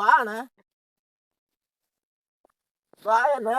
ಬ- ಅಣ್ಣ ಬಾ ಅಣ್ಣ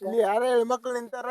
ಇಲ್ಲಿ ಯಾರ ಹೆಣ್ಮಕ್ಳು ನಿಂತಾರ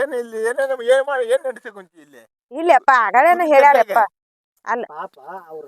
ಏನ್ ಇಲ್ಲಿ ಏನೇನು ಏನ್ ಮಾಡಿ ಏನ್ ನಡ್ಸಕ್ ಕುಂತಿ ಇಲ್ಲಿ? ಇಲ್ಲಪ್ಪ ಆಗಲೇನ ಹೇಳ್ಯಾರಪ್ಪ ಪಾಪ ಅವ್ರ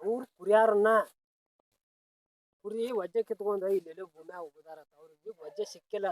ಅವ್ರ ಕುರಿಯಾರನ್ನ ಕುರಿ ವಜ್ಜೆ ಕಿತ್ಕೊಂಡ ಇಲ್ಲೆಲ್ಲೋ ಭೂಮ್ಯಾಗ ಹೋಗುದಾರ ಅವ್ರಿಗೆ ವಜ್ಜೆ ಸಿಕ್ಕಿಲ್ಲ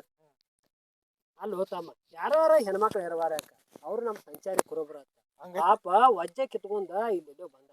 ಅಲ್ಲಿ ಹೋತಮ್ಮ ಯಾರ್ಯಾರ ಹೆಣ್ಮಕ್ಳು ಇರವಾರ ಅವ್ರು ನಮ್ಮ ಸಂಚಾರಿ ಕುರುಬ್ರ ಪಾಪ ವಜ್ಜೆ ಕಿತ್ಕೊಂಡ ಇಲ್ಲಿ ಬಂದಾರ.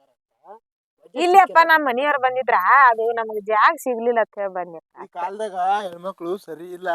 ಇಲ್ಲಪ್ಪ ನಮ್ಮ ಮನಿಯವ್ರು ಬಂದಿದ್ರ ಅದು ನಮ್ಗ್ ಜಾಗ ಸಿಗ್ಲಿಲ್ಲ ಅಂತ ಹೇಳಿ ಈ ಕಾಲದಾಗ ಹೆಣ್ಮಕ್ಳು ಸರಿ ಇಲ್ಲ.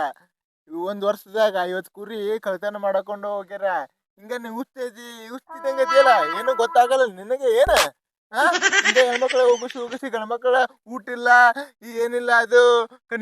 ಇವ್ ಒಂದ್ ವರ್ಷದಾಗ ಐವತ್ ಕುರಿ ಕಳ್ತನ ಮಾಡಕೊಂಡು ಹೋಗ್ಯಾರ. ಹಿಂಗ ನೀವು ಉಸ್ತೈತಿ ಉಸ್ತಿದಂಗತಿಯಲ್ಲ ಏನು ಗೊತ್ತಾಗಲ್ಲ ನಿನಗೆ ಏನ? ಹಾ ಹಿಂಗೆ ಹೆಣ್ಮಕ್ಳ ಉಗಿಸಿ ಉಗಿಸಿ ಗಂಡ್ಮಕ್ಳ ಊಟ ಇಲ್ಲ ಈ ಏನಿಲ್ಲ ಅದು.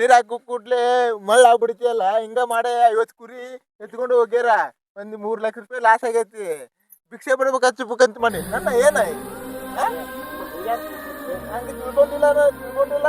ನೀರ್ ಹಾಕೋ ಕೂಡ್ಲೆ ಮಳ್ಳ ಆಗ್ಬಿಡ್ತಿಯಲ್ಲ ಹಿಂಗ ಮಾಡೇ ಐವತ್ ಕುರಿ ಎತ್ಕೊಂಡು ಹೋಗ್ಯಾರ. ಒಂದ್ ಮೂರ್ ಲಕ್ಷ ರೂಪಾಯಿ ಲಾಸ್ ಆಗೈತಿ. ಭಿಕ್ಷೆ ಬಿಡ್ಬೇಕು ಹಚ್ಚಬೇಕಂತ ಮನೆ. ನನ್ನ ಏನ? ಹಾ? ಹಂಗೆ ತಿಳ್ಕೊಂಡಿಲ್ಲ ನಾ ತಿಳ್ಕೊಂಡಿಲ್ಲ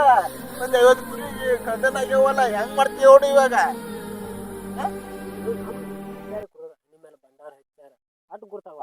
ಒಂದ್ ಐವತ್ತು ಕುರಿ ಕಳ್ತನ ಆಗ್ಯಾವಲ್ಲ ಹೆಂಗ್ ಮಾಡ್ತೀವಿ ನೋಡಿ ಇವಾಗ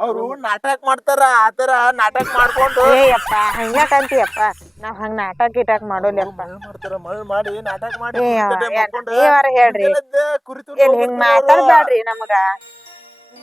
ಅವ್ರು ನಾಟಕ ಮಾಡ್ತಾರ ಆತರ ನಾಟಕ ಮಾಡ್ಕೊಂಡು. ಏಯಪ್ಪ ಹಂಗ್ಯಾಕಂತೀಯಪ್ಪ? ನಾವ್ ಹಂಗ ನಾಟಕ ಇಟಾಕ್ ಮಾಡೋಲ್ಲಪ್ಪ ಮಾಡ್ತಾರ ಮಳ್ ಮಾಡಿ ನಾಟಕ ಮಾಡಿ ನೀವಾರ ಹೇಳ್ರಿ. ಮುಂಜಾನೆದ್ದ ಕುರಿ ತುಳ್ದ್ ಏನ್ ಹಿಂಗ್ ಮಾತಾಡ್ಬ್ಯಾಡ್ರಿ ನಮಗ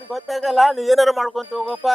ಗೊತ್ತಾಗಲ್ಲ ನೀ ಏನಾರ ಮಾಡ್ಕೊಂತ ಹೋಗಪ್ಪ.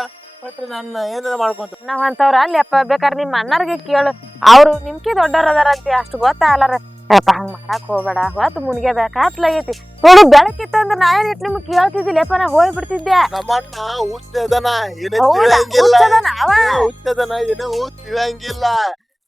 ನನ್ನ ಏನಾರ ಮಾಡ್ಕೊಂತ ನಾವ್ ಅಂತವ್ರ ಅಲ್ಲಪ್ಪ ಬೇಕಾದ್ರೆ ನಿಮ್ಮ ಅಣ್ಣರ್ಗೆ ಕೇಳು. ಅವ್ರು ನಿಮ್ಕಿ ದೊಡ್ಡವ್ರ ಅದಾರಂತಿ ಅಷ್ಟು ಗೊತ್ತಾಗಲಾರ ಯಪ್ಪ ಹಂಗ್ ಮಾಡಕ್ ಹೋಗ್ಬೇಡ. ಹೊತ್ತು ಮುನ್ಗ್ಯದ ಕಾತ್ಲಾಗೈತಿ ನೋಡು ಬೆಳಕಿತ್ತಂದ್ರ ನಾ ಏನ್ ಇಟ್ ನಿಮ್ಗ್ ಕೇಳ್ತಿದ್ದಿಲ್ಲಪ್ಪ ನಾ ಹೋಗಿ ಬಿಡ್ತಿದ್ದೆ. ನಮ್ಮಣ್ಣ ಹುಚ್ಚದನ ಏನೇ ಹೌದಾ? ತಿಳಿಯಂಗಿಲ್ಲ. ಹುಚ್ಚದನ ಅವ? ಹುಚ್ಚದನ ಏನೋ ತಿಳಿಯಂಗಿಲ್ಲ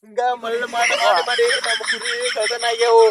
ಹಿಂಗ ಮಳ್ಳ ಮಾಡಿ ಮಾಡಿ ಮಾಡಿ ನಮ್ ಕುರಿ ಕಳ್ತನ ಆಗ್ಯಾವು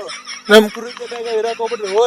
ನಮ್ಮ ಕುರಿ ಜೊತೆಗ ಇರಕ್ ಹೋಗ್ಬಿಟ್ರಿ. ಓ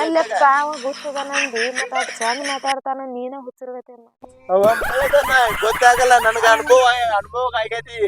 ಅಲ್ಲಪ್ಪ ಚಂದ ಮಾತಾಡ್ತಾನ ನೀನ ಹುಚ್ಚಿರ್ಬೇಕೇನ ಅವ ಮಳ್ಳದನ ಗೊತ್ತಾಗಲ್ಲ ನನಗ ಅನುಭವ ಅನುಭವ ಆಗೈತಿ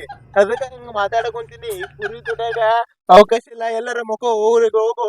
ಅದಕ್ಕ ಹಿಂಗ ಮಾತಾಡಕ್ ಕುಂತೀನಿ. ಕುರಿ ಜೊತೆಗ ಅವಕಾಶ ಇಲ್ಲ ಎಲ್ಲರ ಮುಖ ಊರಿಗೆ ಹೋಗು.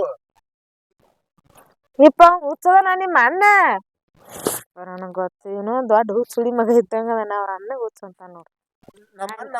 ಇಪ್ಪ ಹುಚ್ಚದನ ನಿಮ್ಮ ಅಣ್ಣ? ನನಗ್ ಗೊತ್ತು ಇವನು ದೊಡ್ಡ ಹುಚ್ಚುಡಿ ಮಗ ಇದ್ದಂಗ ಅವ್ರ ಅಣ್ಣ ಹುಚ್ಚು ಅಂತ ನೋಡ್ರಿ ನಮ್ಮನ್ನ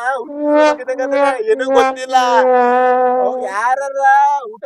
ಏನು ಗೊತ್ತಿಲ್ಲ. ಯಾರ ಯಾರರ ಊಟ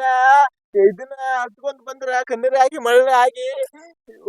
ಇದನ್ನ ಹತ್ಕೊಂಡ್ ಬಂದ್ರ ಕಣ್ಣೀರ್ ಹಾಕಿ ಮಳೆ ಹಾಕಿ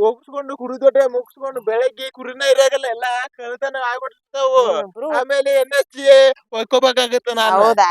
ಒಪ್ಸ್ಕೊಂಡು ಕುರಿ ದೊಡ್ಡ ಮುಗಿಸ್ಕೊಂಡು ಬೆಳಗ್ಗೆ ಕುರಿನ ಇರಾಗಲ್ಲ ಎಲ್ಲ ಕಳ್ತನ ಆಗ್ಬಿಡ್ತಾವು. ಆಮೇಲೆ ಎನ್ ಹಚ್ಚಿ ಒಯ್ಕೋಬೇಕಾಗತ್ತ ನಾನು. ಹೌದಾ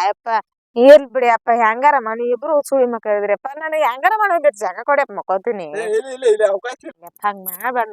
ಏನ್ ಬಿಡಿ ಅಪ್ಪ ಹೆಂಗಾರ ಮನಿ ಇಬ್ರು ಸುಳಿ ಮಕ್ಕ ಇದ್ರಪ್ಪ ನನಗೆ ಹೆಂಗಾರ ಮಾಡೋದ್ ಜಾಗ ಕೊಡಪ್ಪ ಮಕ್ಕೋತೀನಿ. ಏ, ಇಲ್ಲ ಇಲ್ಲ ಇಲ್ಲ ಅವಕಾಶ. ಹಂಗ ಮಾಡ್ಬೇಡ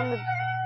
ಒಂದು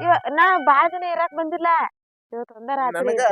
ಇವ ನಾ ಬಾಳ ದಿನ ಇರಾಕ್ ಬಂದಿಲ್ಲ. ಇವತ್ತು ಒಂದ ರಾತ್ರಿ ನನಗ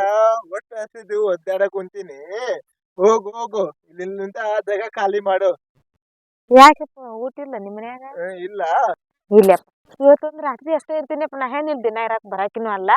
ಒಟ್ಟು ಹಸಿದು ಒದ್ದಾಡ ಕುಂತೀನಿ. ಹೋಗು ಹೋಗು. ಇಲ್ಲಿಂದ ಜಾಗ ಖಾಲಿ ಮಾಡು. ಯಾಕಪ್ಪ? ಊಟ ಇಲ್ಲ ನಿಮ್ಮ ಮನ್ಯಾಗ? ಏ, ಇಲ್ಲ. ಇಲ್ಲಪ್ಪ. ಇವತ್ತೊಂದ್ ರಾತ್ರಿ ಅಷ್ಟೇ ಇರ್ತೀನಿಪ್ಪ. ನಾ ಏನ್ ಇಲ್ಲಿ ದಿನ ಇರಾಕ್ ಬರಾಕಿನೂ ಅಲ್ಲ.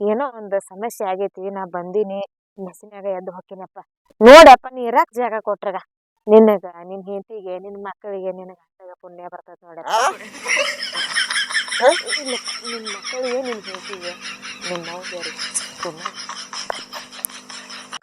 ಏನೋ ಒಂದ್ ಸಮಸ್ಯೆ ಆಗೈತಿ. ನಾ ಬಂದಿನಿ. ಮೆಸಿನ್ಯಾಗ ಎದ್ದು ಹೊಕ್ಕಿನಪ್ಪ. ನೋಡಪ್ಪ ನೀ ಇರಾಕ್ ಜಾಗ ಕೊಟ್ರಗ. ನಿನಗ ನಿನ್ ಹೆಂಡತಿಗೆ ನಿನ್ ಮಕ್ಕಳಿಗೆ ನಿನ್ ಗಂಡಗ ಪುಣ್ಯ ಬರ್ತದ ನೋಡಪ್ಪ. ಆ? ನಿನ್ ಮಕ್ಕಳಿಗೆ ನಿನ್ ಹೆಂಡತಿಗೆ. ನಿನ್ ಮೌದ್ಯರಿಗೆ ಪುಣ್ಯ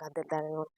ಗದ್ದಲ್ದಾಗ ನೋಡು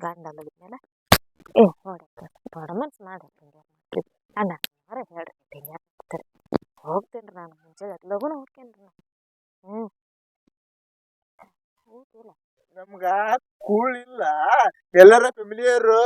ಗಂಡ ಅಂದ್ಮೇಲೆ ಏ ನೋಡಿ ದೊಡ್ಡ ಮನ್ಸು ಮಾಡಪ್ಪ ಅಣ್ಣ ಅವರ ಹೇಳ್ರಿ ಹಿಂಗೆ ಮಾಡ್ತಾರೆ ಹೋಗ್ತೇನ್ರಿ ನಾನು ಮುಂಚೆ ಲಗುನ ಹೋಗ್ತೇನೆ ರೀ ಹ್ಞೂ ಹೋಗಿಲ್ಲ ನಮ್ಗ ಕೂಳ್ ಇಲ್ಲ ಎಲ್ಲರ ಫ್ಯಾಮಿಲಿಯರು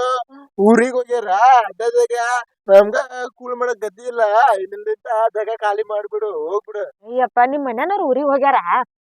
ಊರಿಗೆ ಹೋಗ್ಯಾರ? ಅಡ್ಡದಾಗ ನಮ್ಗ ಕೂಲ್ ಮಾಡಕ್ ಗದ್ದಿ ಇಲ್ಲ. ಇಲ್ಲಿಂದ ಜಾಗ ಖಾಲಿ ಮಾಡ್ಬಿಡು ಹೋಗ್ಬಿಡು. ಅಯ್ಯಪ್ಪ ನಿಮ್ಮ ಮನೆಯವ್ರು ಊರಿಗೆ ಹೋಗ್ಯಾರ?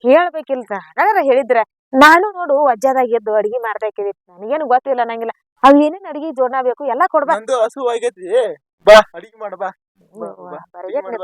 ಹೇಳ್ಬೇಕಿಲ್ಲ ಹಾಗಾದ್ರೆ ಹೇಳಿದ್ರ ನಾನು ನೋಡು ವಜ್ಜಾದಾಗ ಎದ್ದು ಅಡಿಗೆ ಮಾಡ್ಬೇಕಿತ್ತು ನನಗೇನು ಗೊತ್ತಿಲ್ಲ ನಂಗಿಲ್ಲ. ಅವ್ ಏನೇನ್ ಅಡಿಗೆ ಜೋಡ್ನ ಬೇಕು ಎಲ್ಲ ಕೊಡ್ಬೇಕು ನಂದು ಹಸು ಆಗೈತಿ ಬಾ ಅಡಿಗೆ ಮಾಡ ಬಾ. ಬಾ, ಬಾ. ಬರಗೆ ಅಡಿಗೆ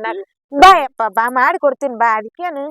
ಮಾಡ್ ಬಾ, ಯಪ್ಪ ಬಾ ಮಾಡಿ ಕೊಡ್ತೀನಿ ಬಾ. ಅದಕ್ಕೇನು?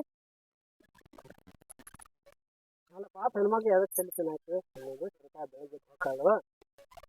ಅಲ್ಲ ಪಾಪ ಹೆಣ್ಮಕ್ಳು ಆಯ್ತು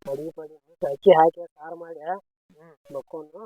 ಅಡಿಗೆ ಪಡಿ ಅಕ್ಕಿ ಹಾಕಿ ಸಾರು ಮಾಡಿ ಮಕ್ಕೊಂಡು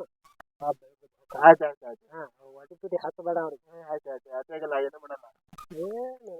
ಆಯ್ತು ಆಯ್ತು ಆಯ್ತು. ಹಾ ಒಟ್ಟಿ ತುಟಿ ಹತ್ತಬೇಡ ಅವ್ರಿಗೆ ಆಯ್ತು ಆಯ್ತು ಆತಾಗಲ್ಲ ಏನು ಮಾಡಲ್ಲ. ಏನು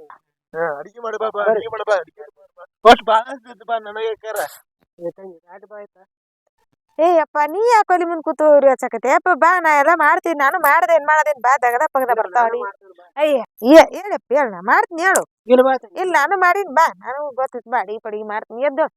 ಹಾ ಅಡಿಗೆ ಮಾಡ ಬಾ ಬಾ ಅಡಿಗೆ ಮಾಡ ಬಾ ಅಡಿಗೆ ಮಾಡ್ ಬಾ. ಫಸ್ಟ್ ಬಾ ನನಗೆ ಕರ ತಂಗಿ ಗಾಡಿ ಬಾ ಆಯ್ತಾ? ಏ ಅಪ್ಪ ನೀ ಯಾಕೆ ಅಲ್ಲಿ ಮುಂದೆ ಕೂತು ಉರಿ ಹಚ್ಚಕತ್ತೆ? ಅಪ್ಪ ಬಾ ನಾ ಎಲ್ಲ ಮಾಡ್ತೀನಿ ನಾನು ಮಾಡ್ದೆ ಏನ್ ಮಾಡದೇನ್ ಬಾ ದಗದ ಪಗದ ಬರ್ತಾವಡಿ ಅಯ್ಯ ಏ- ಹೇಳಪ್ಪ ಹೇಳ ನಾ ಮಾಡ್ತೀನಿ ಹೇಳು. ಇಲ್ಲ ಬಾ ತಂಗಿ. ಇಲ್ಲ ನಾನು ಮಾಡೀನಿ ಬಾ ನಾನು ಗೊತ್ತಿತ್ತು ಬಾ ಅಡಿಗೆ ಪಡಿಗೆ ಮಾಡ್ತೀನಿ ಎದ್ದು.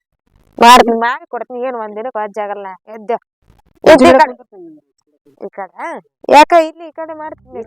ಮಾಡ್ತೀನಿ ಮಾಡಿ ಕೊಡ್ತೀನಿ ಏನು ಒಂದಿನ ವಜ್ಜಾಗಲ್ಲ ಎದ್ದ. ಎದ್ದು ಈ ಕಡೆ ಯಾಕ ಇಲ್ಲಿ ಈ ಕಡೆ ಮಾಡ್ತೀನಿ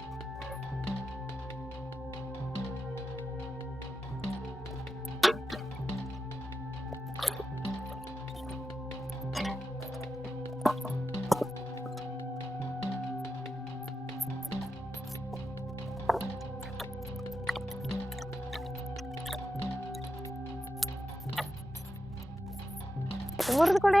ಮುರಿದು ಕೊಡಿ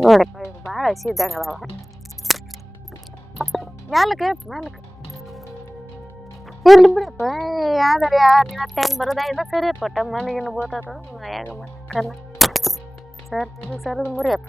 ನೋಡಿ ಭಾಳ ಹಸಿ ಇದ್ದಂಗೆ ಅದಾವ. ಮ್ಯಾಲಕ್ಕೆ ಮ್ಯಾಲಕ್ಕೆ ಇರ್ಲಿ ಬಿಡಪ್ಪ ಯಾವ್ದಾರ ನಿನ್ನ ಟೈಮ್ ಬರೋದಾ ಇಲ್ಲ ಸರಿಯಪ್ಪ ಟಮ್ಮನಿಗಿನ ಬೋತದ ಯಾಗ ಮಕ್ಕಲ್ಲ ಸರ್ ಇದು ಸರದು ಮುರಿಯಪ್ಪ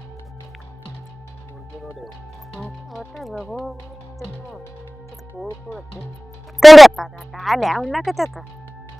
ತಡಿಯಪ್ಪ ಅದ ಅಲ್ಲಿ ಉಣ್ಣಾಕತ್ತೈತ.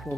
ಹ್ಞೂ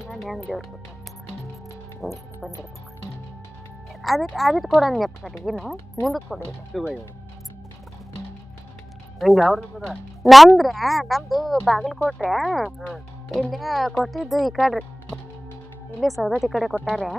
ನಾನು ಹೆಂಗೆ ದೇವ್ರು ಕೊಟ್ಟ ಬಂದಿರ್ಬೇಕು ಅದಕ್ಕೆ ಅದಕ್ಕೆ ಕೊಡಂದಪ್ಪ ಕಡೆಗಿನ ಮುಂದಕ್ಕೆ ಕೊಡಿ ನಮ್ದ್ರ ನಮ್ದು ಬಾಗಲಕೋಟ್ರೆ. ಇಲ್ಲಿ ಕೊಟ್ಟಿದ್ದು ಈ ಕಡ್ರಿ. ಇಲ್ಲಿ ಸೌದತ್ತಿ ಕಡೆ ಕೊಟ್ಟಾರೆ.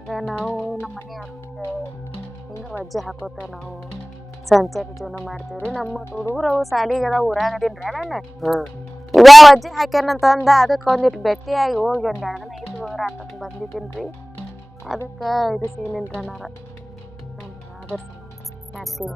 ಈಗ ನಾವು ನಮ್ಮ ಮನೆಯವ್ರು ಹಿಂಗ ವಜ್ಜೆ ಹಾಕೋತ ನಾವು ಸಂಚಾರಿ ಜೀವನ ಮಾಡ್ತೀವ್ರಿ ನಮ್ಮ ಹುಡುಗರು ಅವು ಸಾಲಿಗೆ ಅದಾವ ಊರಾಗ ಅದೀನ್ರಿ ನಾನು. ಈಗ ವಜ್ಜೆ ಹಾಕ್ಯಾನಂತಂದ ಅದಕ್ಕೆ ಒಂದಿಟ್ಟು ಭೇಟಿಯಾಗಿ ಹೋಗಿ ಒಂದು ಎರಡು ದಿನ ಇದ್ದು ಅಂತ ಬಂದಿದ್ದೀನ್ರಿ ಅದಕ್ಕೆ ಇದು ಸಿಗ್ಲಿಲ್ರಿ ಅನ್ನಾರ ನಮ್ಮ ಅದ್ರ ಸಂಬಂಧ ಮಾಡ್ತೀವಿ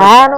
ನಾನು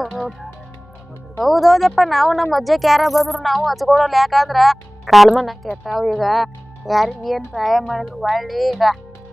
ಹೌದೌದಪ್ಪ ನಾವು ನಮ್ಮ ಅಜ್ಜ ಯಾರ ಬಂದ್ರು ನಾವು ಹಚ್ಕೊಳ್ಳೋಲ್ಲ ಯಾಕಂದ್ರ ಕಾಲ್ಮನ್ ಕೆಟ್ಟಾವ ಈಗ. ಯಾರಿಗೆ ಏನ್ ಸಹಾಯ ಮಾಡಿದ್ರು ಒಳ್ಳಿ ಈಗ.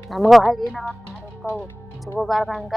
ನಮಗ ಒಳ್ಳಿ ನಾವ್ ಒಂದ್ ಮಾಡಿ ಹೋಗ್ತಾವು ಹಚ್ಕೋಬಾರ್ದಂಗ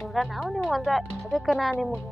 ನೋಡ್ರ ನಾವು ನೀವು ಒಂದ ಅದಕ್ಕೆ ನಾ ನಿಮ್ಗೆ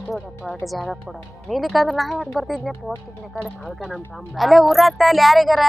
ನೋಡಪ್ಪ ಒಟ್ಟು ಜಾಗ ಕೊಡೋಣ ನೀಲಿಕಂದ್ರೆ ನಾ ಯಾಕೆ ಬರ್ತಿದ್ನಪ್ಪ ಹೋಗ್ತಿದ್ನೆ ಕಡೆ ಅದಕ್ಕೆ ನಮ್ಮ ತಮ್ಮ ಅಲ್ಲೇ ಊರತ್ತ ಅಲ್ಲಿ ಯಾರಿಗಾರ?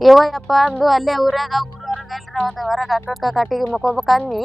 ಇವಯ್ಯಪ್ಪ ಅಂದು ಅಲ್ಲೇ ಊರಾಗ ಊರ ಹೊರಗೆ ಎಲ್ರ ಒಂದು ಹೊರಗೆ ಅಕ್ಕಕ್ಕ ಕಟ್ಟಿಗೆ ಮಕ್ಕೋಬೇಕನ್ನಿ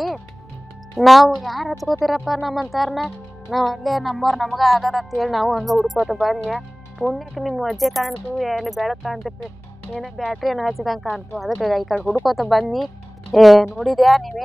ನಾವು ಯಾರು ಹಚ್ಕೋತೀರಪ್ಪ ನಮ್ಮಂತಾರ್ನ ನಾವು ಅಲ್ಲೇ ನಮ್ಮವ್ರು ನಮಗ ಆಗದ ಅಂತೇಳಿ ನಾವು ಹಂಗ ಹುಡ್ಕೋತ ಬಂದ್ಯ ಪುಣ್ಯಕ್ಕೆ ನಿಮ್ಮ ಅಜ್ಜೆ ಕಾಣ್ತು ಎಲ್ಲಿ ಬೆಳಕು ಕಾಣ್ತೈತಿ ಏನೋ ಬ್ಯಾಟ್ರಿ ಏನೋ ಹಚ್ಚಿದಂಗೆ ಕಾಣ್ತು ಅದಕ್ಕೆ ಈ ಕಡೆ ಹುಡ್ಕೋತ ಬನ್ನಿ ಏ ನೋಡಿದ್ಯಾ? ನೀವು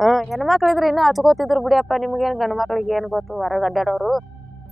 ಹ್ಞೂ ಹೆಣ್ಮಕ್ಳು ಇದ್ರೆ ಇನ್ನೂ ಹಚ್ಕೋತಿದ್ರು ಬಿಡಿಯಪ್ಪ, ನಿಮ್ಗೇನು ಗಂಡು ಮಕ್ಳಿಗೆ ಏನು ಗೊತ್ತು? ಹೊರಗೆ ಅಡ್ಡಾಡೋರು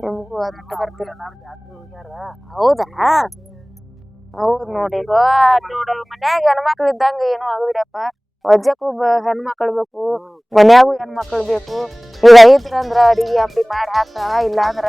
ನಿಮಗೂ ಅದಟ್ಟು ಬರ್ತೀರ ಹೌದಾ? ಹೌದು ನೋಡಿ. ನೋಡು, ಮನ್ಯಾಗ ಹೆಣ್ಮಕ್ಳು ಇದ್ದಂಗ ಏನೂ ಆಗುದಿಲ್ಲಪ್ಪ ವಜ್ಜಕ್ಕೂ ಹೆಣ್ಮಕ್ಳು ಬೇಕು. ಮನ್ಯಾಗೂ ಹೆಣ್ಮಕ್ಳು ಬೇಕು. ಈಗ ಐದ್ರಂದ್ರ ಅಡಿಗೆ ಅಂಬಿ ಮಾಡಿ ಹಾಕ ಇಲ್ಲ ಅಂದ್ರ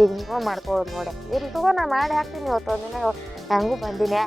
ಈಗ ನೀವು ಮಾಡ್ಕೊಳ್ಳೋದು ನೋಡಿ. ಇಲ್ಲಿ ತಗೋ, ನಾ ಮಾಡಿ ಹಾಕ್ತೀನಿ ಇವತ್ತು ಒಂದಿನ ಹೆಂಗೂ ಬಂದಿನಿ.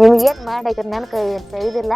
ನಿಮ್ಗೇನು ಮಾಡಿ ಹಾಕಿದ್ರೆ ನನ್ನ ಕೈ ಸೈದಿಲ್ಲ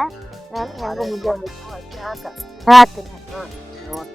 ನಾನು ಹೆಂಗೂ ಮುಂಜಾನೆ ಹಾಕ್ತೀನಿ.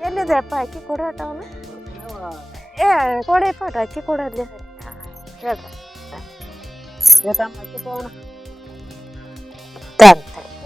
ಎಲ್ಲಿದೆ ಅಪ್ಪ? ಅಕ್ಕಿ ಕೊಡೋಟ ಅವನು ಏ ಕೊಡಿಪ್ಪ ಅಕ್ಕಿ ಕೊಡೋದ್ಲಿ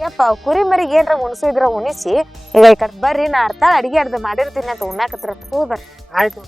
ಯಪ್ಪ ಕುರಿ ಮರಿಗೆ ಏನ್ರ ಉಣಿಸಿದ್ರ ಉಣಿಸಿ ಈಗ ಈ ಕಡೆ ಬರ್ರಿ ನಾ ಅರ್ಥ ಅಡಿಗೆ ಅರ್ಧ ಮಾಡಿರ್ತೀನಿ ಅಂತ ಉಣ್ಣಾಕತ್ರ ಹೋಗ್ ಬರ್ರಿ. ಆಯ್ತು.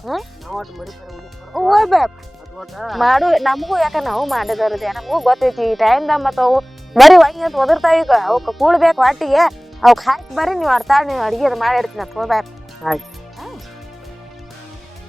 ಮಾಡು ನಮಗೂ ಯಾಕ ನಾವು ಮಾಡಿದವ್ರದೇ ನಮಗೂ ಗೊತ್ತೈತಿ ಈ ಟೈಮ್ದಾಗ ಮತ್ತವು ಬರೀ ಒಯ್ಯ ಅಂತ ಒದರ್ತಾವ ಈಗ. ಅವಕ್ಕೆ ಕೂಳ್ಬೇಕು ವಾಟಿಗೆ. ಅವಕ್ ಹಾಕಿ ಬರ್ರಿ ನೀವು ಅರ್ಥ ನೀವು ಅಡಿಗೆ ಅದು ಮಾಡಿರ್ತೀನಿ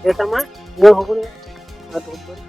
ಏತಮ್ಮ? ನೀವು ಹೋಗುದು ಅದು ಒಬ್ಬರು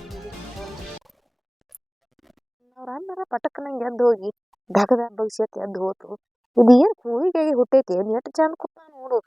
ಅವ್ರ ಅಣ್ಣರ ಪಟಕ್ ನಂಗೆ ಎದ್ದು ಹೋಗಿ ದಗದ ಭವಿಷ್ಯತ್ ಎದ್ದು ಹೋತು. ಇದು ಏನು ಕೂಳಿಗೆ ಹುಟ್ಟೈತಿ? ಏನ್ ಎಷ್ಟು ಚಂದ ಕೂತ ನೋಡು.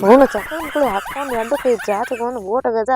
ಅವನು ಚಕ್ಕಂಗಳು ಹಾಕೊಂಡು ಎದ್ದು ಕೈ ಜಾತಗೊಂಡು ಓಟ ಗಜ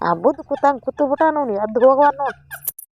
ಹಬ್ಬದ ಕೂತಂಗೆ ಕೂತು ಬಿಟ್ಟ ನೋಡಿ ಎದ್ದು ಹೋಗುವ ನೋಡು.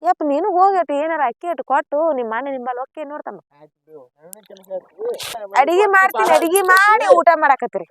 ಯಪ್ಪ ನೀನು ಹೋಗೈತಿ ಏನಾರ ಅಕ್ಕಿ ಇಟ್ಟು ಕೊಟ್ಟು ನಿಮ್ಮ ಮನೆ ನಿಂಬಲ್ಲಿ ಒಕ್ಕೆ ನೋಡ್ತಮ್ಮ. ಅಡಿಗೆ ಮಾಡ್ತೀನಿ ಅಡಿಗೆ ಮಾಡಿ ಊಟ ಮಾಡಾಕತ್ತೀರಿ.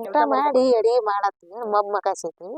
ಊಟ ಮಾಡಿ ಅಡಿಗೆ ಮಾಡತ್ತೀನಿ ಮಬ್ಬ ಮಕಾಸೈತಿ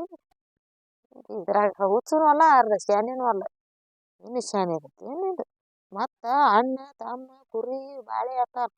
ಇದ್ರಾಗ ಹುಚ್ಚನು ಅಲ್ಲ ಅರ್ಧ ಶಾನೇನು ಅಲ್ಲ. ಇನ್ನು ಶಾನೆ ಇರುತ್ತೆ ಏನಿದು ಮತ್ತ ಅಣ್ಣ ತಮ್ಮ ಕುರಿ ಬಾಳೆ ಹಾಕ್ತಾರ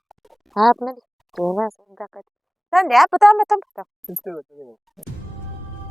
ಆದ್ಮೇಲೆ ಏನ ಸಿಗ್ದಾಕತಿ ತಂದೆ ಅಪ್ಪ ತಮ್ಮ ತಮ್ಮ.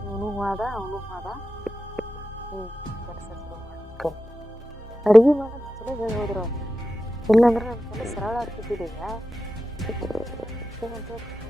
ಅವನು ಹೋದ ಅವನು ಹೋದ ಹ್ಞೂ ಕೆಲಸ ಅಡಿಗೆ ಮಾಡೋದು ಚಲೋ ಹೇಳಿ ಹೋದ್ರು. ಅವ್ರು ಇಲ್ಲಾಂದ್ರೆ ನನ್ನ ಕಡೆ ಸರಳ ಆಗ್ತಿದ್ದಿಲ್ಲ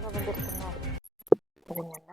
ಬಂದಿರ್ತೀನಿ ನಾವು ಇದನ್ನೆಲ್ಲ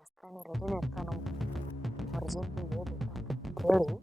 ಮಸ್ತಾನೆ ರೆಡಿನೇ ಇರ್ತಾವ ನಮ್ಮ ಅರ್ಜೆಂಟಿಗೆ ಹೇಳಿ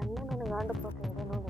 ಎಲ್ಲ ನನಗೆ ಗಂಡು ಕೊಟ್ಟ ಇದೆ ನೋಡಿ.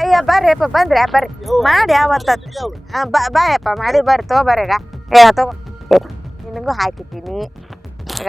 ಅಯ್ಯ ಬರ್ರಿ ಅಪ್ಪ ಬಂದ್ರಿ ಬರ್ರಿ. ಮಾಡಿ ಯಾವತ್ತ ಬಾಯಪ್ಪ ಮಾಡಿ ಬರ್ರಿ ತಗೋಬರ್ರಿ ಈಗ. ಏ ತಗೋ. ನಿನಗೂ ಹಾಕಿದ್ದೀನಿ. ಈಗ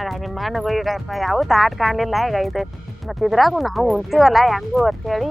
ಆಗ ನಿಮ್ಮ ಮನೆಗೂ ಈಗ ಯಾವ ಯಾವತ್ತು ಆಟ ಕಾಣಲಿಲ್ಲ. ಈಗ ಇದು ಮತ್ತು ಇದ್ರಾಗೂ ನಾವು ಉಣ್ತೀವಲ್ಲ ಹೆಂಗೂ ಅಂತೇಳಿ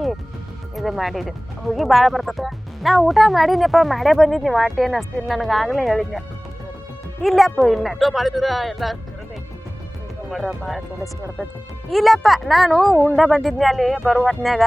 ಇದು ಮಾಡಿದ್ವಿ. ಹೋಗಿ ಭಾಳ ಬರ್ತದ. ನಾ ಊಟ ಮಾಡಿದ್ನಪ್ಪ ಮಾಡೇ ಬಂದಿದ್ನಿ. ವಾಟ್ ಏನು ಅಷ್ಟಿಲ್ಲ ನನಗೆ ಆಗಲೇ ಹೇಳಿದ್ನೆ. ಇಲ್ಲಪ್ಪ ಇಲ್ಲ ಭಾಳ ಕೆಲಸ ಬರ್ತೈತಿ. ಇಲ್ಲಪ್ಪ ನಾನು ಉಂಡ ಬಂದಿದ್ನಿ ಅಲ್ಲಿ ಬರುವ ಹೊತ್ನ್ಯಾಗ.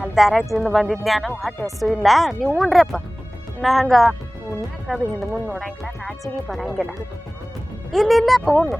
ಅಲ್ಲಿ ದಾರ್ಯಾಗ ತಿಂದು ಬಂದಿದ್ನಿ ನಾನು ಹೊಟ್ಟೆ ಹೆಸರು ಇಲ್ಲ. ನೀವು ಉಣ್ರಪ್ಪ. ನಾ ಹಂಗ ಉಣ್ಣಾಕ ಅದು ಹಿಂದೆ ಮುಂದೆ ನೋಡಂಗಿಲ್ಲ, ನಾಚಿಗೆ ಬರಂಗಿಲ್ಲ. ಇಲ್ಲ ಇಲ್ಲಪ್ಪ, ಉಣ್ಣು.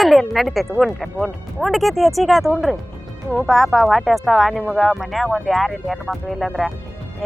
ಇಲ್ಲ ಇಲ್ಲ ನಡಿತೈತಿ, ಉಣ್ರಿ ಉಣ್ರಿ. ಉಂಡ್ಕೇತಿ ಹೆಚ್ಚಿಗೆ ಆತು, ಉಣ್ರಿ. ನೀವು ಪಾಪ ಹೊಟ್ಟೆ ಹಸ್ತಾವ ನಿಮಗ. ಮನ್ಯಾಗ ಒಂದು ಯಾರು ಇಲ್ಲ, ಹೆಣ್ಣು ಮಕ್ಳು ಇಲ್ಲಂದ್ರೆ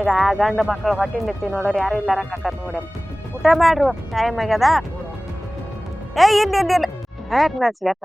ಈಗ ಆ ಗಂಡ ಮಕ್ಳು ಹೊಟ್ಟೆ ನಿತ್ತಿ ನೋಡೋರು ಯಾರು ಇಲ್ಲಾರಂಗ ಆಕತ್ ನೋಡಿ. ಊಟ ಮಾಡ್ರಿ, ಟೈಮ್ ಆಗ್ಯದ. ಏ, ಇಲ್ಲ ಇಲ್ಲ ಇಲ್ಲ. ಯಾಕೆ ನಡ್ಸ್ಲಪ್ಪ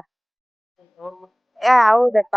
ಏ, ಹೌದಪ್ಪ.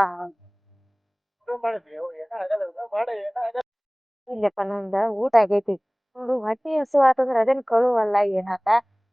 ಇಲ್ಲಪ್ಪ ನಂದ ಊಟ ಆಗೈತಿ. ನೋಡು ಹೊಟ್ಟಿ ಹಸು ಆತಂದ್ರ ಅದೇನ್ ಕಳುವಲ್ಲ ಏನಾತ?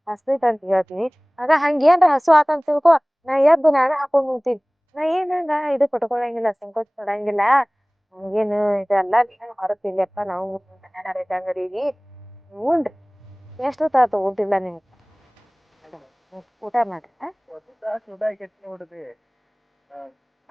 ಹಸ್ತೈತ್ ಅಂತ ಹೇಳ್ತೀನಿ. ಆಗ ಹಂಗೇನ್ರ ಹಸು ಆತಂತ ತಿಳ್ಕೊ ನಾ ಎದ್ದು ನಾನ ಹಾಕೊಂಡ್ ಹೋಗ್ತೀನಿ. ನಾ ಏನಂಗ ಇದು ಪಟ್ಕೊಳಂಗಿಲ್ಲ ಸಂಕೋಚ ಪಡಂಗಿಲ್ಲ. ಹಂಗೇನು ಇದೆಲ್ಲ ಹೊರತು ತಿನ್ಲಪ್ಪ ನಾವು ಮನ್ಯಾಗ ಇದ್ದಂಗದೀವಿ ಉಂಡ್ರಿ ಎಷ್ಟೊತ್ತಾತು ಊಟಿಲ್ಲ ನಿಮ್ಗೆ? ಊಟ ಮಾಡ್ರಿ?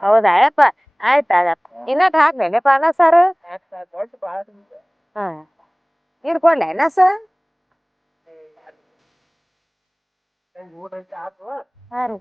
ಹೌದಾ? ಯಪ್ಪ ಆಯ್ತು ಆಗಪ್ಪ ಇನ್ನಟ್ ಹಾಕ್ಲೇನಪ್ಪ ಅನ್ನ ಸಾರು? ಹಾ. ನೀರು ಕೊಡ್ಲೆ ಸರ್? ಸಾರು ಹಾ ರೀ.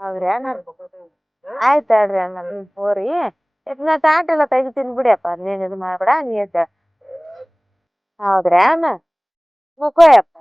ಹೌದ್ರಿ ಅಣ್ಣ ಆಯ್ತ್ ಹೇಳ್ರಿ ಅಣ್ಣ ಹೋರಿ. ನಾ ತಾಟೆಲ್ಲ ತೆಗಿತೀನಿ ಬಿಡಿಯಪ್ಪ ನೀನ್ ಇದು ಮಾಡಬೇಡ ನೀ ಎದ್ದ ಹೌದ್ರಿ ಅಣ್ಣ ಮುಕ್ಕೋಯಪ್ಪ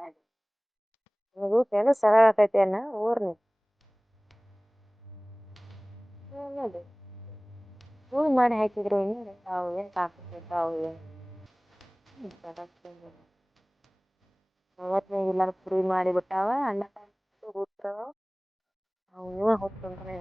ನಿನಗೂ ಏನು ಸರಳ ಆಕೈತಿ ಅಣ್ಣ ಊರ್ನಿ ನೋಡಿ ಹೂವು ಮಾಡಿ ಹಾಕಿದ್ರು ಏನು ಅವು ಏನು? ಕಾಕ್ತಿರ್ತಾವು ಏನು ಅವತ್ತನೇ ಇಲ್ಲ ಪುರಿ ಮಾಡಿ ಬಿಟ್ಟಾವ ಅಣ್ಣ ಹೋಗ್ತಾವ ಅವು ಇವ ಹುಟ್ಟಂದ್ರೆ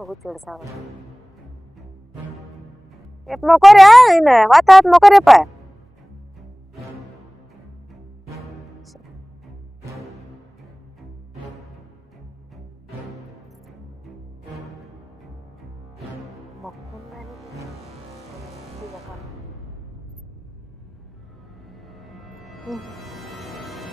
ಹುಚ್ಚು ಹಿಡ್ಸಾವ. ಯಪ್ಪ ಇನ್ನ ಹೊತ್ತಾತ್ ಮಕ್ಕೋರಿಯಪ್ಪ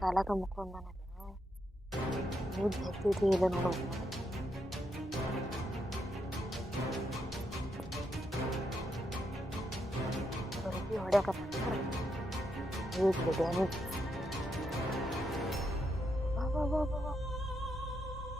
ಕಾಲಾಗ ನನಗೆ ಮುದ್ದು ಹತ್ತಿದ್ರಿ ಇಲ್ಲ ನೋಡು. ಹೊರಗೆ ಹೊಡ್ಯಾಕತ್ತ ಈಗ ಬಿಡ್ಯಾನಿ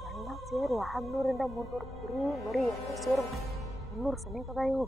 ಎಲ್ಲ ಸೇರಿ ಆರುನೂರಿಂದ ಮುನ್ನೂರು ಕುರಿ, ಮರಿ ಎಲ್ಲ ಸೇರಿ ಮುನ್ನೂರು ಸಮೇತ ಅದ ಇವು.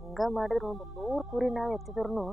ಹಂಗ ಮಾಡಿದ್ರೆ ಒಂದು ನೂರು ಕುರಿ ನಾವು ಎತ್ತಿದ್ರು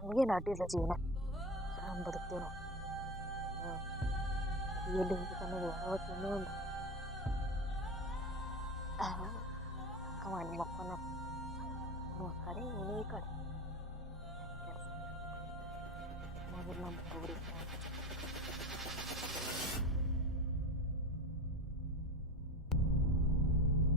ನಮಗೆ ನಾಟಿಲ್ಲ ಜೀವನ. ಆರಾಮ್ ಬದುಕ್ತೇವೆ ನಾವು ಹ್ಞೂ ಎಲ್ಲಿ ಹೋಗ್ಬೇಕು ಅನ್ನೋದು ಯಾವತ್ತು ಇನ್ನೂ ಒಂದು ಆ, ಅವ ನಿಮ್ಮ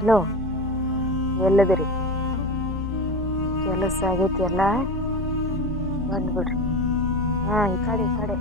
ಹಲೋ, ಎಲ್ಲದಿರಿ? ಕೆಲಸ ಆಗೈತಿ ಎಲ್ಲ? ಬಂದ್ಬಿಡ್ರಿ. ಹಾಂ, ಈ ಕಡೆ ಈ ಕಡೆ.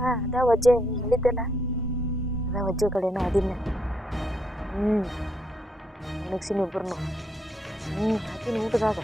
ಹಾಂ, ಅದ ವಜ್ಜೆ ಹೇಳಿದ್ದಲ್ಲ? ಅದ ವಜ್ಜೆ ಕಡೆನೂ ಅದಿನ್ನ ಹ್ಞೂ ನೆಕ್ಸಿನ ಇಬ್ಬರು ಹ್ಞೂ ಹಾಕಿನ ಊಟದಾಗ.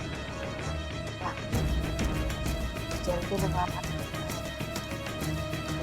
ಜಲ್ದಿನ ಬಾ.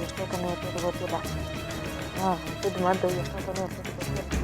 ಎಷ್ಟೊತ್ತನ ಎಷ್ಟೊತ್ತು ಗೊತ್ತಿಲ್ಲ. ಹಾಂ ಹುಟ್ಟಿದ ಮದ್ದು ಎಷ್ಟೋ ಎಷ್ಟೊತ್ತು ಗೊತ್ತಿಲ್ಲ.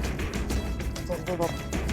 ಜಲ್ದಿ ಬರ್ರಿ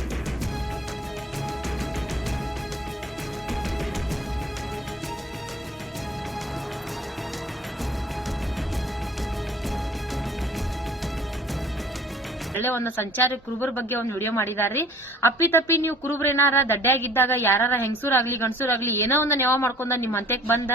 ಒಳ್ಳೆ ಒಂದು ಸಂಚಾರಿ ಕುರುಬರ ಬಗ್ಗೆ ಒಂದು ವಿಡಿಯೋ ಮಾಡಿದಾರ್ರಿ. ಅಪ್ಪಿ ತಪ್ಪಿ ನೀವು ಕುರುಬ್ರ ಏನಾರ ದಡ್ಡ್ಯಾಗಿದ್ದಾಗ ಯಾರಾರ ಹೆಂಗಸೂರಾಗ್ಲಿ, ಗಂಡಸೂರಾಗ್ಲಿ, ಏನೋ ಒಂದು ನೆವ ಮಾಡ್ಕೊಂಡ ನಿಮ್ ಅಂತ್ಯಕ್ ಬಂದ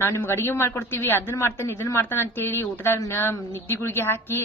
ನಾವ್ ನಿಮ್ಗೆ ಅಡಿಗೆ ಮಾಡ್ಕೊಡ್ತೀವಿ ಅದನ್ನ ಮಾಡ್ತೇನೆ ಇದನ್ನ ಮಾಡ್ತೇನೆ ಅಂತೇಳಿ ಊಟದಾಗ ನಿದ್ದಿ ಗುಳಿಗೆ ಹಾಕಿ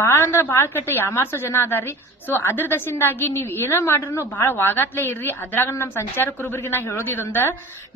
ಬಾಳ ಅಂದ್ರ ಬಾಳ ಕೆಟ್ಟ ಯಾಮಾರ್ಸೋ ಜನ ಅದಾರ್ರಿ. ಸೊ ಅದ್ರ ದಸಿಂದಾಗಿ ನೀವ್ ಏನ ಮಾಡ್ರು ಬಾಳ ವಾಗಾತ್ಲೆ ಇರ್ರಿ. ಅದ್ರಾಗ ನಮ್ ಸಂಚಾರ ಕುರುಬರಿಗೆ ನಾ ಹೇಳೋದಿದೊಂದ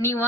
ನೀವ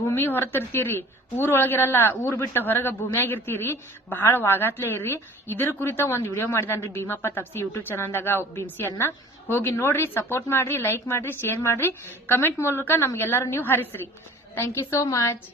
ಭೂಮಿ ಹೊರತಿರ್ತೀರಿ. ಊರ್ ಇರಲ್ಲಾ ಊರ್ ಬಿಟ್ಟ ಹೊರಗ ಭೂಮಿಯಾಗಿರ್ತೀರಿ ಬಹಳ ವಾಗಾತ್ಲೆ ಇರ್ರಿ. ಇದ್ರ ಕುರಿತ ಒಂದ್ ವಿಡಿಯೋ ಮಾಡಿದಾನ್ರಿ ಭೀಮಪ್ಪ ತಪ್ಸಿ ಯೂಟ್ಯೂಬ್ ಚಾನಲ್ದಾಗ ಬಿಂಸಿ ಅನ್ನ ಹೋಗಿ ನೋಡ್ರಿ ಸಪೋರ್ಟ್ ಮಾಡ್ರಿ ಲೈಕ್ ಮಾಡ್ರಿ ಶೇರ್ ಮಾಡ್ರಿ. ಕಮೆಂಟ್ ಮೂಲಕ ನಮ್ಗೆಲ್ಲಾರು ನೀವು ಹರಿಸ್ರಿ. Thank you so much